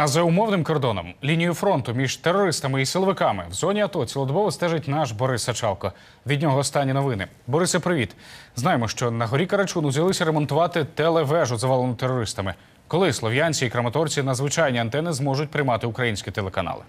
А за умовним кордоном лінію фронту між терористами і силовиками в зоні АТО цілодобово стежить наш Борис Сачалко. Від нього останні новини. Борисе, привіт. Знаємо, що на горі Карачуну взялися ремонтувати телевежу, завалену терористами. Коли слов'янці і краматорці на звичайні антени зможуть приймати українські телеканали.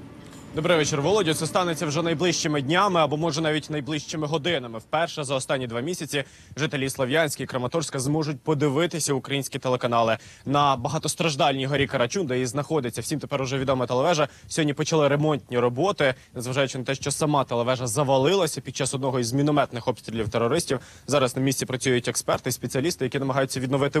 Добрий вечір, Володю. Це станеться вже найближчими днями або може навіть найближчими годинами. Вперше за останні два місяці жителі Слов'янська і Краматорська зможуть подивитися українські телеканали на багатостраждальній горі Карачун, де і знаходиться всім тепер уже відома телевежа. Сьогодні почали ремонтні роботи, незважаючи на те, що сама телевежа завалилася під час одного із мінометних обстрілів терористів. Зараз на місці працюють експерти, спеціалісти, які намагаються відновити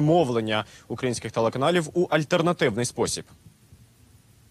мовлення українських телеканалів у альтернативний спосіб.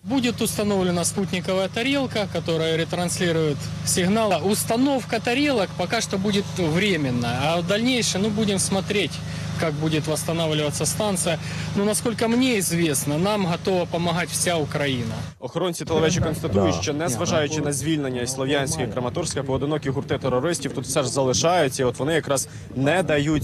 Будет установлена спутниковая тарелка, которая ретранслирует сигнал. Установка тарелок пока что будет временная, а в дальнейшем ну, будем смотреть, как будет восстанавливаться станция. Но, насколько мне известно, нам готова помогать вся Украина. Охоронці телевежі констатують, що незважаючи на звільнення Слов'янська і Краматорська, поодинокі гурти терористів тут все ж залишаються. І от вони якраз не дають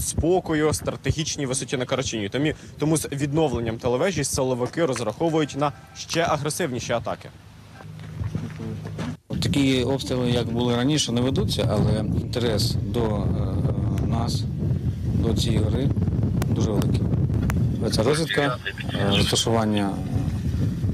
спокою стратегічній висоті на Карачині. Тому, тому з відновленням телевежі силовики розраховують на ще агресивніші атаки. Такі обстріли, як були раніше, не ведуться, але інтерес до е, нас, до цієї гори дуже великий. Це розвідка, е, розташування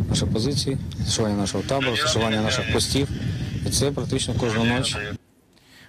наших позицій, розташування нашого табору, розташування наших постів. І це практично кожну ніч.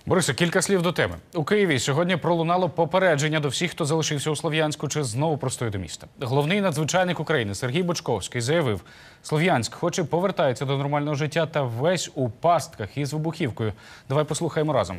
Борисе, кілька слів до теми. У Києві сьогодні пролунало попередження до всіх, хто залишився у Слов'янську чи знову простоє до міста. Головний надзвичайник України Сергій Бочковський заявив, Слов'янськ, хоч і повертається до нормального життя, та весь у пастках із вибухівкою. Давай послухаємо разом.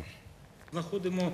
Знаходимо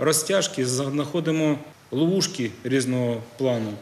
розтяжки, знаходимо ловушки різного плану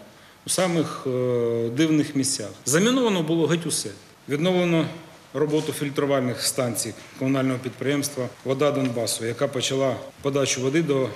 у самих е, дивних місцях. Заміновано було геть усе. Відновлено роботу фільтрувальних станцій комунального підприємства Вода Донбасу, яка почала подачу води до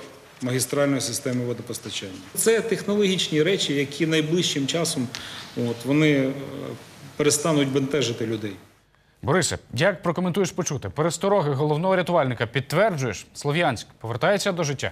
магістральної системи водопостачання. Це технологічні речі, які найближчим часом от, вони е, перестануть бентежити людей. Борисе, як прокоментуєш почути Перестороги головного рятувальника підтверджуєш, Слов'янськ повертається до життя.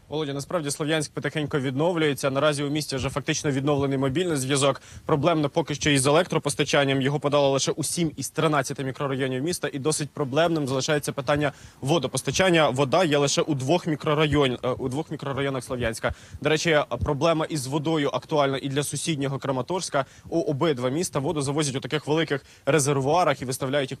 Володя, насправді Слов'янськ потихеньку відновлюється. Наразі у місті вже фактично відновлений мобільний зв'язок. Проблемно поки що із електропостачанням. Його подало лише у 7 із 13 мікрорайонів міста. І досить проблемним залишається питання водопостачання. Вода є лише у двох мікрорайон, е, у двох мікрорайонах Слов'янська. До речі, проблема із водою актуальна і для сусіднього Краматорська. У обидва міста воду завозять у таких великих резервуарах і виставляють їх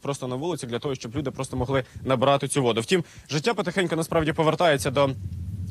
просто на вулиці для того, щоб люди просто могли набирати цю воду. Втім, життя потихеньку насправді повертається до.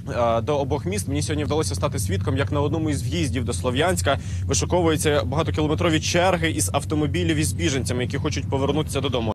Е, До обох міст мені сьогодні вдалося стати свідком, як на одному із в'їздів до Слов'янська вишуковуються багатокілометрові черги із автомобілів із біженцями, які хочуть повернутися додому.